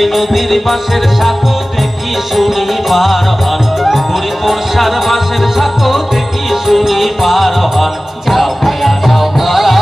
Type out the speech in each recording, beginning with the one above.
ওই নদীর বাঁশের সাঁকো দেখি শুনি পার হন। হরিপুর সার বাঁশের সাঁকো দেখি শুনি পার হন। যাও ভাইয়া, যাও মারা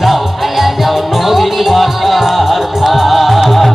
যাও ভাইয়া নদীর বাসার পার।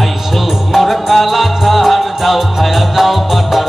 আইসো মোর কালা ছাড় যাও ভাইয়া, যাও বাটা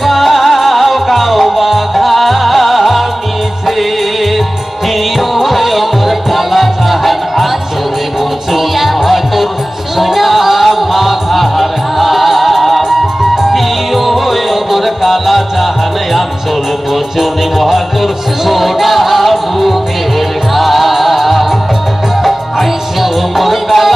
花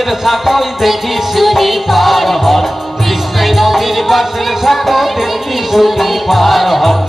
নদীর সাঁকল দেখি শুনি পার হন। কৃষ্ণ নদীর পাশের সাঁকল দেখি শুনি পার হন।